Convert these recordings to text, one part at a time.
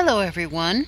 Hello everyone.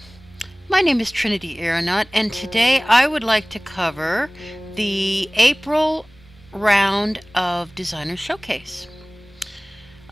My name is Trinity Aironaut and today I would like to cover the April round of Designer Showcase.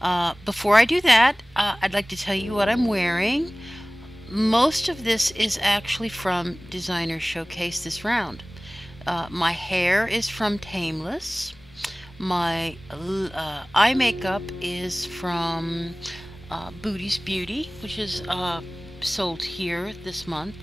Uh, before I do that, uh, I'd like to tell you what I'm wearing. Most of this is actually from Designer Showcase this round. Uh, my hair is from Tameless. My uh, eye makeup is from uh, Booty's Beauty, which is uh, sold here this month.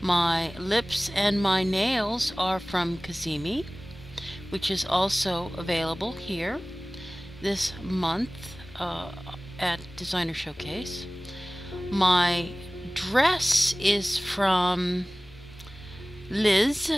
My lips and my nails are from Kazimi, which is also available here this month uh, at Designer Showcase. My dress is from Liz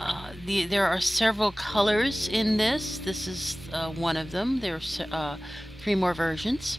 uh, the, there are several colors in this. This is uh, one of them. There's uh, three more versions.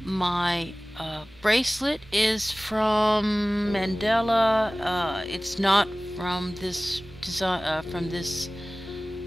My uh, bracelet is from Mandala. Uh, it's not from this design from this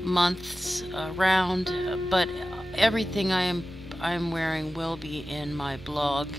month's round, but everything I am I'm wearing will be in my blog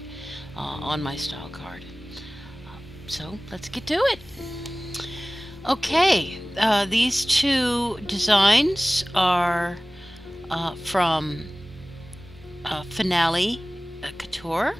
on my style card. so let's get to it. Okay, uh, these two designs are uh, from uh, Finale Couture.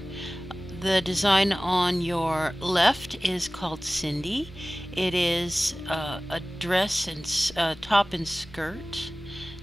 The design on your left is called Cindy. It is uh, a dress and uh, top and skirt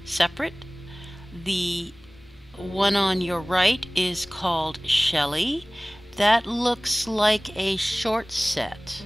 separate. The one on your right is called Shelly. That looks like a short set.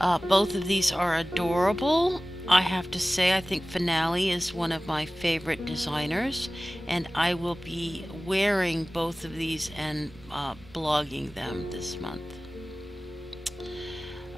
Uh, both of these are adorable. I have to say, I think Finale is one of my favorite designers, and I will be wearing both of these and uh, blogging them this month.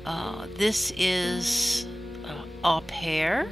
Uh, this is uh, Au Pair.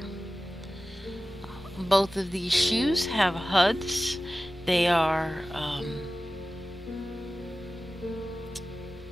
Both of these shoes have HUDs. They are um,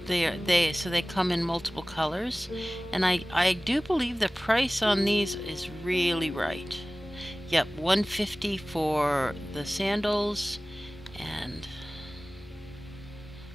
they they so they come in multiple colors. And I I do believe the price on these is really right. Yep 150 for the sandals and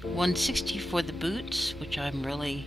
160 for the boots which I'm really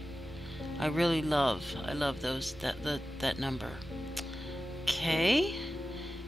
I really love. I love those that that, that number. Okay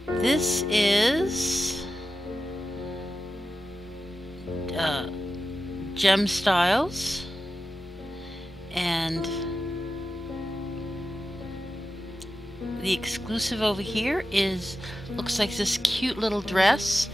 this is uh, Gem Styles and the exclusive over here is looks like this cute little dress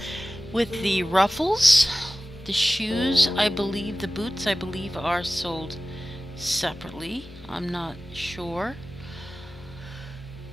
with the ruffles. The shoes I believe the boots I believe are sold separately. I'm not sure.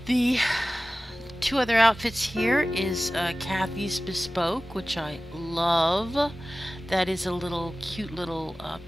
The two other outfits here is uh, Kathy's Bespoke which I love. That is a little cute little uh,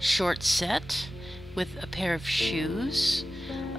short set with a pair of shoes.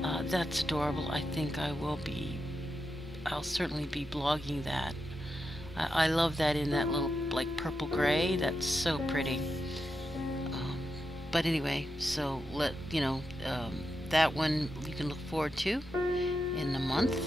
Uh, that's adorable. I think I will be, I'll certainly be blogging that. I, I love that in that little like purple gray. That's so pretty. Um, but anyway, so let, you know, um, that one you can look forward to in a month.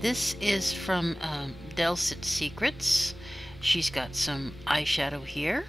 This is from um, Delcet Secrets. She's got some eyeshadow here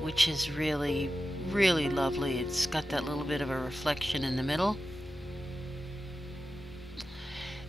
which is really, really lovely. It's got that little bit of a reflection in the middle.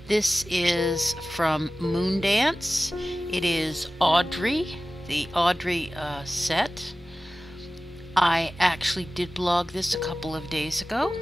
This is from Moondance. It is Audrey, the Audrey uh, set. I actually did blog this a couple of days ago.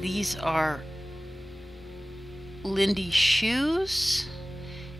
These are Lindy shoes,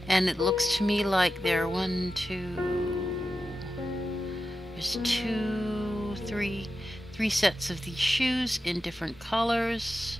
and it looks to me like they're one, two, there's two, three, three sets of these shoes in different colors.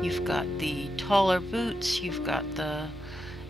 You've got the taller boots, you've got the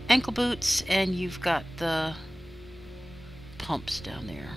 ankle boots, and you've got the pumps down there.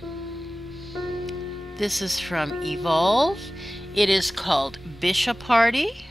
This is from Evolve. It is called Bishop Party.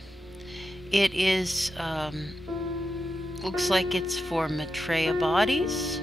It is, um, looks like it's for Maitreya bodies.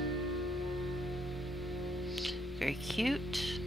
Very cute.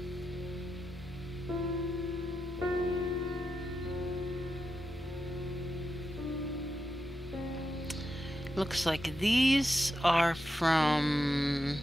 Looks like these are from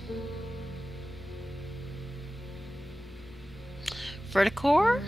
Verticore.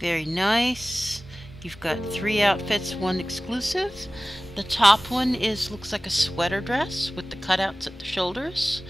Very nice. You've got three outfits, one exclusive. The top one is looks like a sweater dress with the cutouts at the shoulders.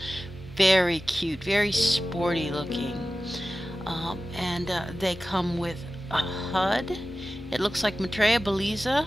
Very cute, very sporty looking. Um, and uh, they come with a HUD. It looks like Maitreya Bellezza,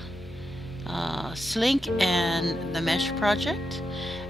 uh, Slink, and the Mesh Project.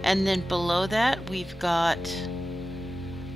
And then below that, we've got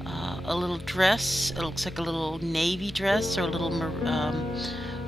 uh, a little dress. It looks like a little navy dress or a little um,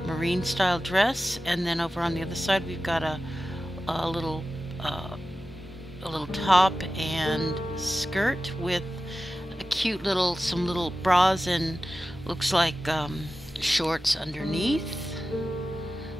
marine style dress. And then over on the other side, we've got a, a little uh, a little top and skirt with a cute little some little bras and looks like um, shorts underneath.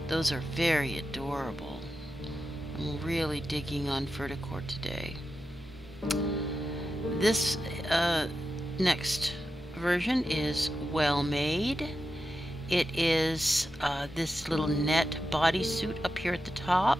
Those are very adorable. I'm really digging on Verticore today. This uh, next version is well made. It is uh, this little net bodysuit up here at the top.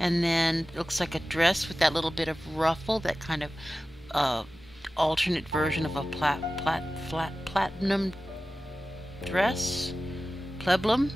And then looks like a dress with that little bit of ruffle, that kind of uh, alternate version of a plat, plat, flat, platinum dress, pleblum.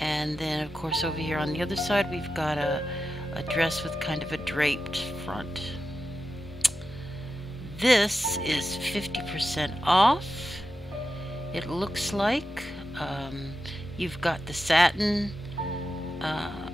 And then, of course, over here on the other side, we've got a, a dress with kind of a draped front. This is 50% off. It looks like um, you've got the satin uh,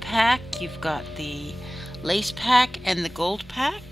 pack, you've got the lace pack and the gold pack.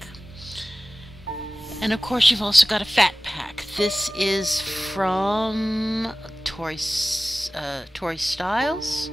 And of course, you've also got a fat pack. This is from Tory, uh, Tory Styles.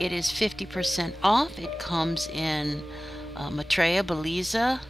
It is 50% off. It comes in uh, Maitreya Bellezza,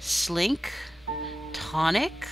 Slink, Tonic.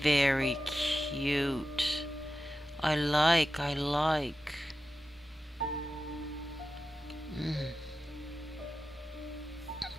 Very cute. I like, I like. Mm.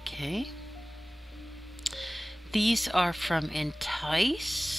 Okay. These are from Entice.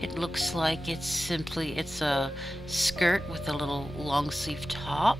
It looks like it's simply, it's a skirt with a little long sleeve top.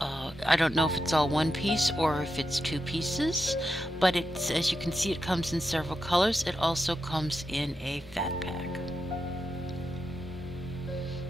Uh, I don't know if it's all one piece or if it's two pieces, but it's, as you can see, it comes in several colors. It also comes in a fat pack.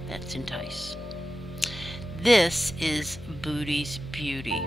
That's Entice. This is Booty's Beauty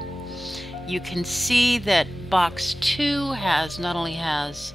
you can see that box two has not only has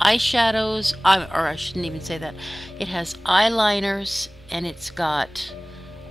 eyeshadows, or I shouldn't even say that, it has eyeliners and it's got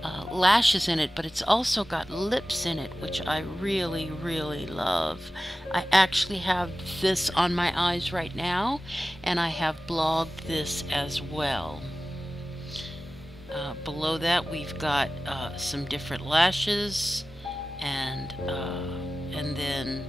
uh, lashes in it, but it's also got lips in it, which I really, really love. I actually have this on my eyes right now, and I have blogged this as well. Uh, below that, we've got uh, some different lashes and uh, and then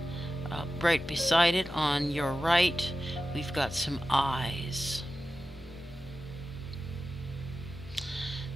uh, right beside it on your right we've got some eyes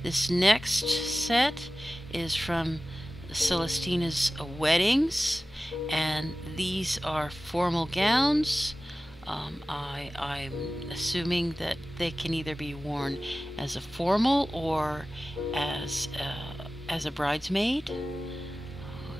this next set is from Celestina's weddings and these are formal gowns um, I, I'm assuming that they can either be worn as a formal or as a, as a bridesmaid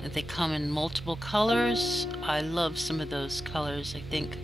they come in multiple colors. I love some of those colors. I think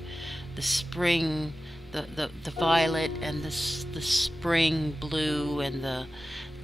the spring, the, the, the violet and the, the spring blue and the,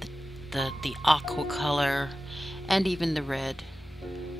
the, the, the aqua color and even the red.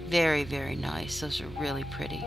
Very, very nice. Those are really pretty.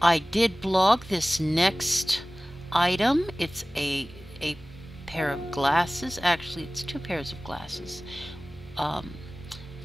I did blog this next item. It's a, a pair of glasses. Actually, it's two pairs of glasses um,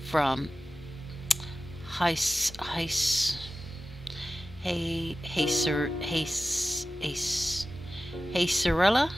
from Heiss, Heis, Hey, Hey, Sir, Hey, Hey, Hey, Sorella,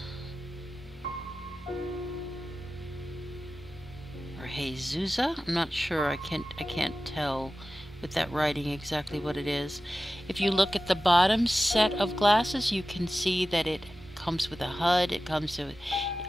or Hey, Zuza. I'm not sure. I can't, I can't tell with that writing exactly what it is. If you look at the bottom set of glasses, you can see that it comes with a HUD. It comes with,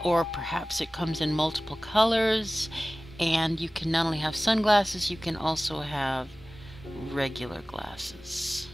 or perhaps it comes in multiple colors and you can not only have sunglasses, you can also have regular glasses.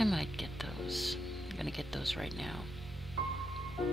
I might get those. I'm gonna get those right now.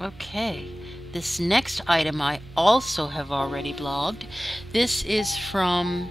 Okay, this next item I also have already blogged. This is from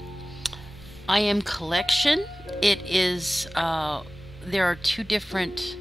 I Am Collection. It is, uh, there are two different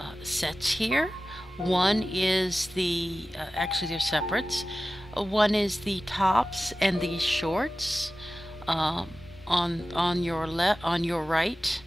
uh, sets here. One is the, uh, actually they're separates. One is the tops and the shorts um, on on your left on your right.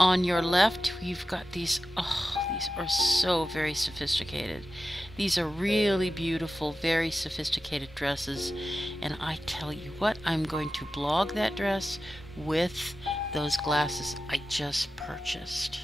On your left, you've got these. Oh, these are so very sophisticated. These are really beautiful, very sophisticated dresses. And I tell you what, I'm going to blog that dress with those glasses I just purchased.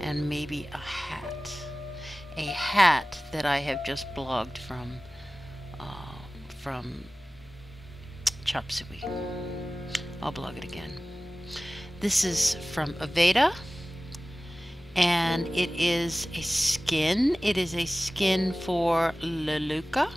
And maybe a hat. A hat that I have just blogged from, uh, from Chop Suey. I'll blog it again. This is from Aveda and it is a skin. It is a skin for LeLutka.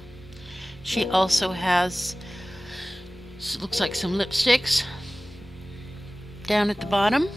She also has, looks like some lipsticks down at the bottom,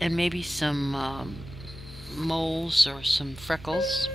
and maybe some um, moles or some freckles.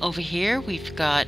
Over here we've got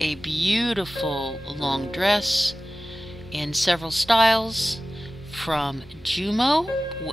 a beautiful long dress in several styles from Jumo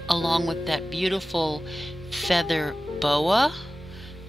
along with that beautiful feather boa.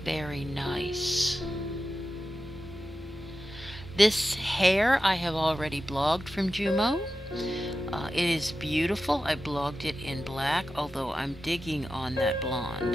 Very nice. This hair I have already blogged from Jumo. Uh, it is beautiful. I blogged it in black, although I'm digging on that blonde.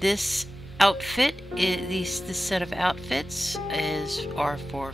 This outfit, is, these, this set of outfits is are for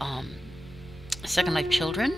um, Second Life children.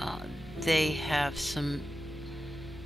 Uh, they have some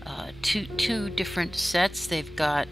uh, two two different sets. They've got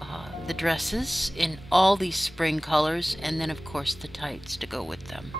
uh, the dresses in all these spring colors, and then of course the tights to go with them.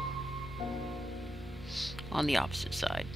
On the opposite side.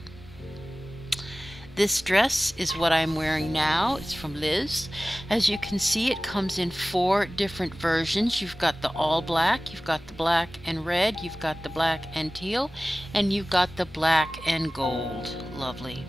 This dress is what I'm wearing now. It's from Liz. As you can see, it comes in four different versions. You've got the all black, you've got the black and red, you've got the black and teal, and you've got the black and gold. Lovely.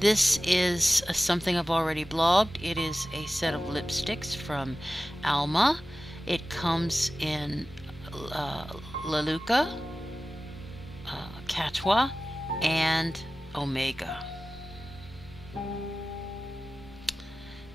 This is something I've already blogged. It is a set of lipsticks from Alma. It comes in uh, LeLutka, uh, and Omega.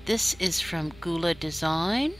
This is from Gula Design.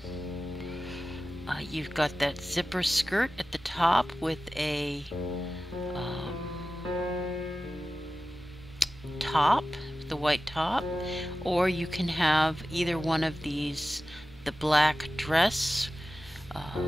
Uh, you've got that zipper skirt at the top with a um, top, the white top, or you can have either one of these, the black dress, uh,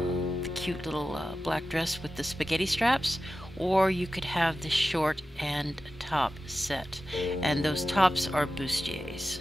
the cute little uh, black dress with the spaghetti straps, or you could have the short and top set. And those tops are bustiers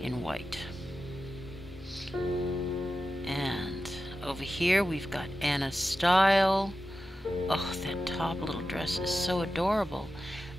in white. And over here we've got Anna Style. Oh, that top little dress is so adorable.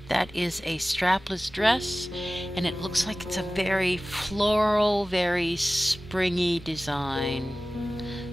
That is a strapless dress, and it looks like it's a very floral, very springy design.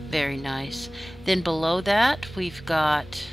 Very nice. Then below that, we've got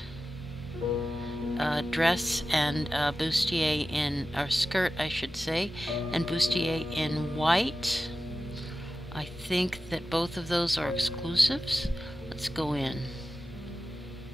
uh, dress and uh, bustier in, or skirt I should say, and bustier in white. I think that both of those are exclusives. Let's go in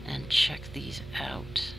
and check these out.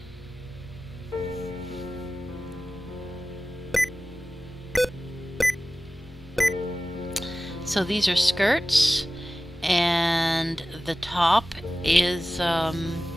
So these are skirts and the top is um,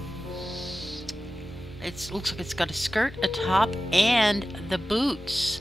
it looks like it's got a skirt, a top, and the boots.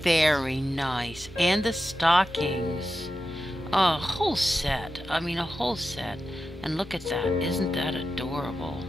Very nice. And the stockings. A whole set. I mean, a whole set. And look at that. Isn't that adorable?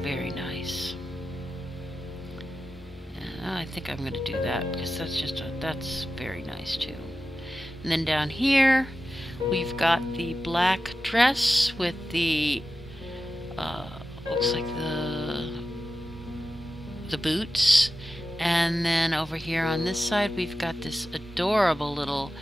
Very nice. Uh, I think I'm going to do that because that's just a, that's very nice too. And then down here, we've got the black dress with the uh, looks like the the boots. And then over here on this side we've got this adorable little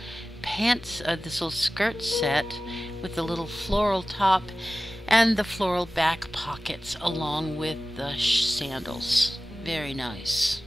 pants uh, this little skirt set with the little floral top and the floral back pockets along with the sandals. Very nice.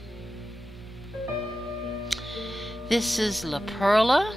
This is La Perla.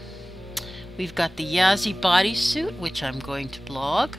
We've got the Yazzie bodysuit, which I'm going to blog,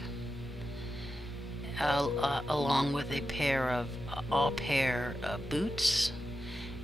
uh, along with a pair of uh, all pair uh, boots,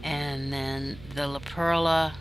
and then the La Perla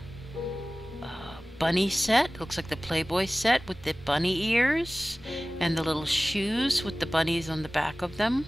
uh, bunny set. Looks like the Playboy set with the bunny ears and the little shoes with the bunnies on the back of them,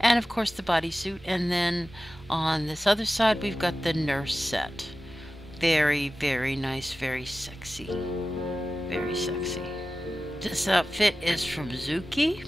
and of course the bodysuit. And then on this other side, we've got the nurse set. Very, very nice, very sexy. Very sexy. This outfit is from Zuki.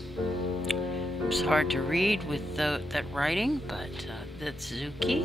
It's hard to read with the, that writing, but uh, that's Zuki.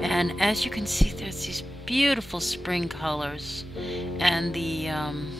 And as you can see, there's these beautiful spring colors. And the, um,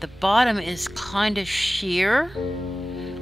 the bottom is kind of sheer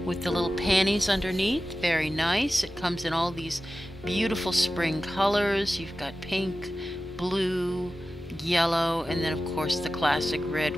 with the little panties underneath. Very nice. It comes in all these beautiful spring colors. You've got pink, blue, yellow, and then of course the classic red,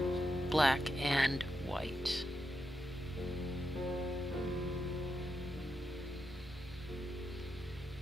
black, and white.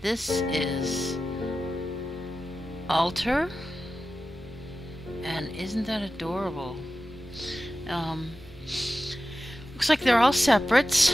This is altar. and isn't that adorable? Um, looks like they're all separates.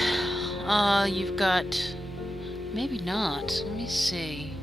Uh, you've got Maybe not. Let me see.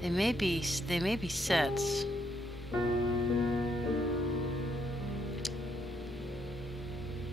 They may be they may be sets.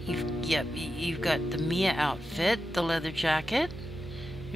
You've yep, you've got the Mia outfit, the leather jacket,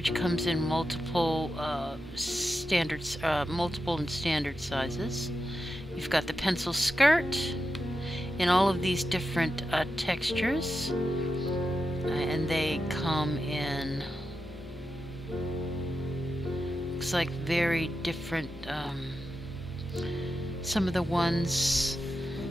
which comes in multiple uh, standards, uh, multiple and standard sizes. You've got the pencil skirt in all of these different uh, textures, and they come in looks like very different um, some of the ones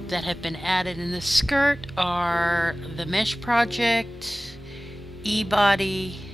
that have been added in the skirt are the mesh project e-body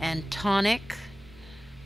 and tonic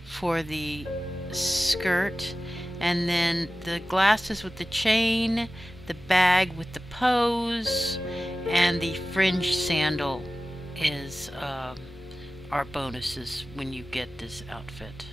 for the skirt and then the glasses with the chain the bag with the pose and the fringe sandal is um, our bonuses when you get this outfit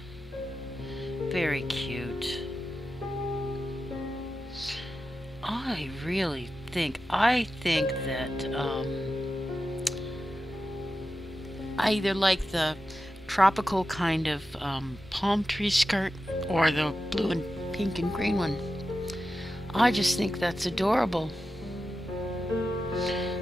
very cute. I really think, I think that um, I either like the tropical kind of um, palm tree skirt or the blue and pink and green one. I just think that's adorable.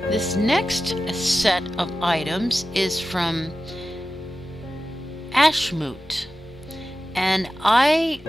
This next set of items is from Ashmoot and I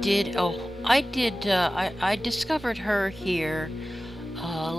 did oh I did uh, I, I discovered her here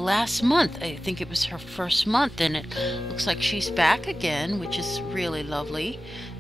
last month. I think it was her first month and it looks like she's back again which is really lovely.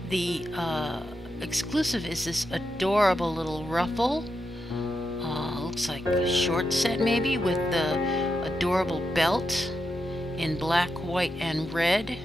The uh, exclusive is this adorable little ruffle. Uh, looks like a short set maybe with the adorable belt in black white and red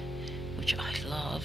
which I love.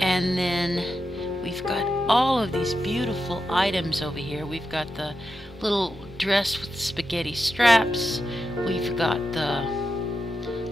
And then We've got all of these beautiful items over here. We've got the little dress with spaghetti straps. We've got the,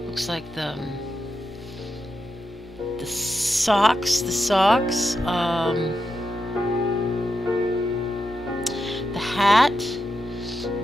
looks like the, um, the socks, the socks, um, the hat,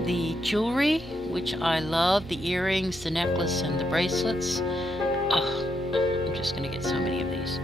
the jewelry, which I love, the earrings, the necklace, and the bracelets. Oh, I'm just going to get so many of these.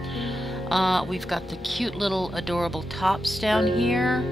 Uh, we've got the cute little adorable tops down here.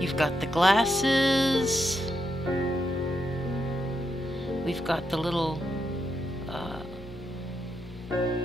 You've got the glasses. We've got the little uh,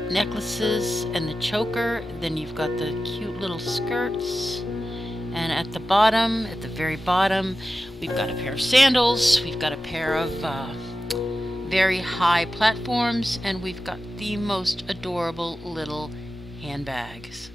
necklaces and the choker. Then you've got the cute little skirts. And at the bottom, at the very bottom, we've got a pair of sandals. We've got a pair of uh, very high platforms. And we've got the most adorable little handbags.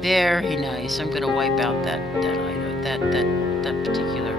Very nice. I'm going to wipe out that that that that that particular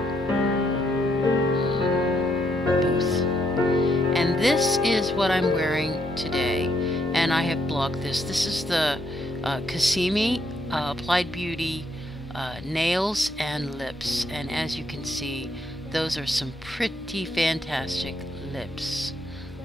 booth. And this is what I'm wearing today, and I have blogged this. This is the uh, Cassimi uh, Applied Beauty uh, nails and lips, and as you can see, those are some pretty fantastic lips.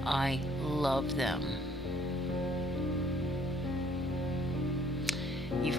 I love them. You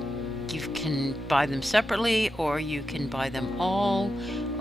you can buy them separately or you can buy them all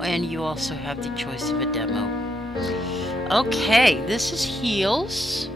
and you also have the choice of a demo. Okay, this is heels.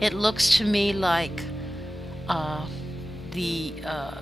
It looks to me like uh, the uh,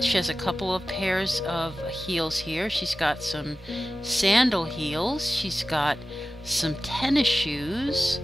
she has a couple of pairs of heels here. She's got some sandal heels. She's got some tennis shoes.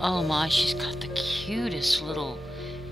Oh my, she's got the cutest little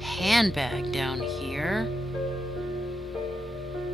handbag down here,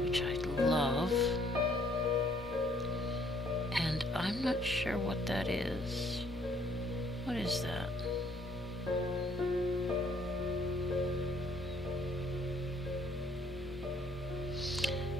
which I love. I'm not sure what that is. What is that?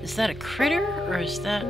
Is that a critter or is that...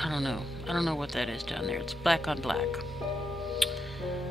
I don't know. I don't know what that is down there. It's black on black.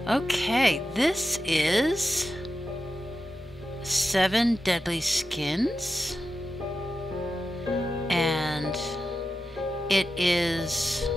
Okay, this is Seven Deadly Skins. It is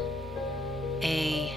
a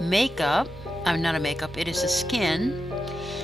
makeup. I'm not a makeup. It is a skin.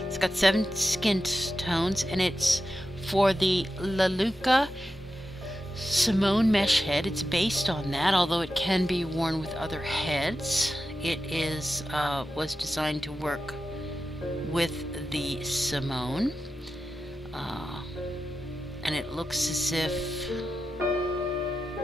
It's got seven skin tones and it's for the LeLutka Simone mesh head. It's based on that, although it can be worn with other heads. It is uh, was designed to work with the Simone. Uh, and it looks as if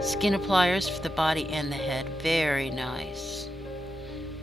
skin appliers for the body and the head. Very nice.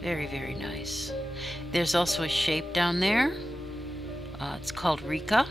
Very, very nice. There's also a shape down there. Uh, it's called Rika.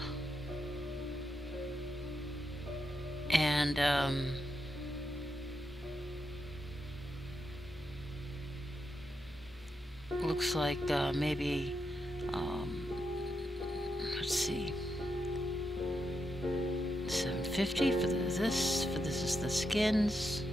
and um, looks like uh, maybe 750 for this for this is the skins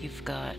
you've got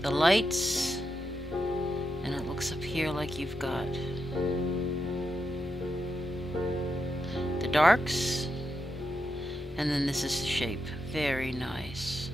the lights and it looks up here like you've got the darks and then this is the shape. Very nice.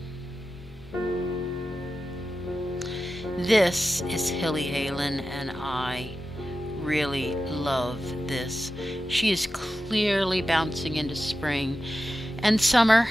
This is Hilly Haalan, and I really love this. She is clearly bouncing into spring and summer,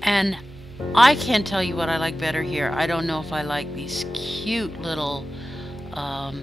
and I can't tell you what I like better here. I don't know if I like these cute little um,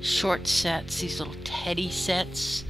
short sets, these little teddy sets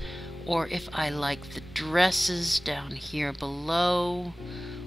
or if I like the dresses down here below,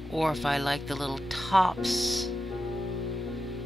or if I like the little tops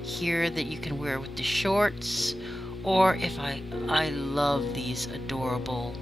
here that you can wear with the shorts, or if I I love these adorable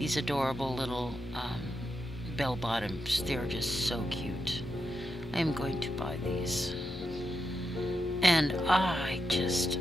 these adorable little um, bell bottoms. They're just so cute. I am going to buy these. And I just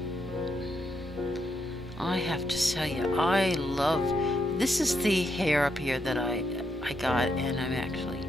I have to tell you, I love this is the hair up here that I I got and I'm actually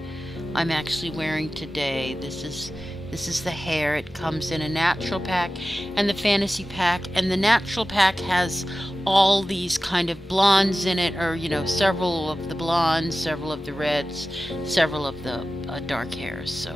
I'm actually wearing today. This is this is the hair. It comes in a natural pack and the fantasy pack and the natural pack has all these kind of blondes in it or you know several of the blondes, several of the reds, several of the uh, dark hairs. So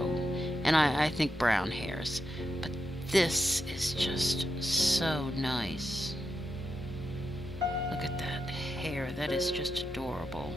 and I, I think brown hairs. But this is just so nice. Look at that hair. That is just adorable.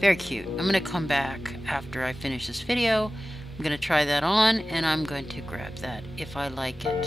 Very cute. I'm going to come back after I finish this video. I'm going to try that on and I'm going to grab that if I like it.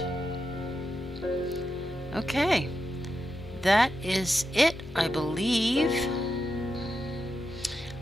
Okay. That is it, I believe.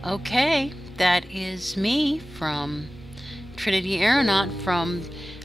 Okay. That is me from Trinity Aironaut from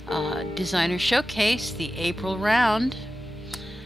uh, Designer Showcase, the April round.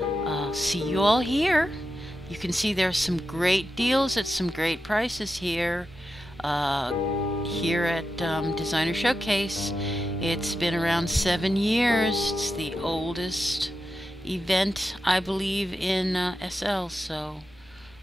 I'll see you all here. You can see there's some great deals at some great prices here. Uh, here at um, Designer Showcase. It's been around seven years. It's the oldest event, I believe, in uh, SL. So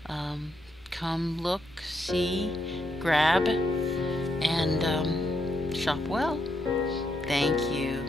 um, come look, see, grab, and um, shop well. Thank you.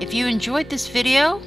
If you enjoyed this video,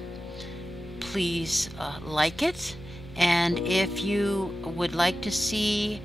please uh, like it. And if you would like to see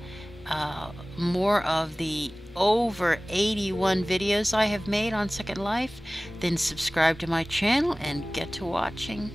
uh, more of the over 81 videos I have made on Second Life, then subscribe to my channel and get to watching.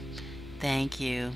Thank you.